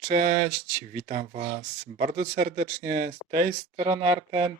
Cześć, witam Was bardzo serdecznie z tej strony Arten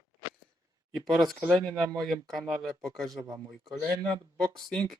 i po raz kolejny na moim kanale pokażę Wam mój kolejny unboxing.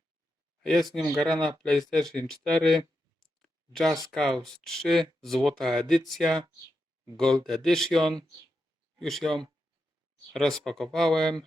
Jest nim gra na PlayStation 4 Just Cause 3 złota edycja Gold Edition. Już ją rozpakowałem.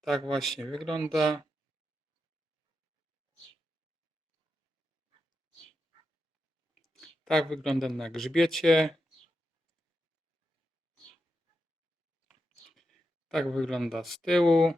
Tak właśnie wygląda. Tak wygląda na grzbiecie. Tak wygląda z tyłu.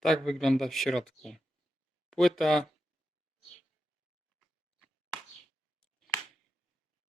Tak wygląda w środku płyta.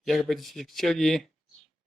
Jak będziecie chcieli,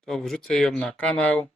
to wrzucę ją na kanał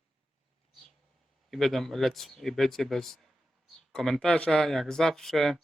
i, będą lec, i będzie bez komentarza, jak zawsze.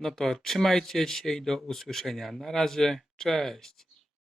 No to trzymajcie się i do usłyszenia. Na razie, cześć.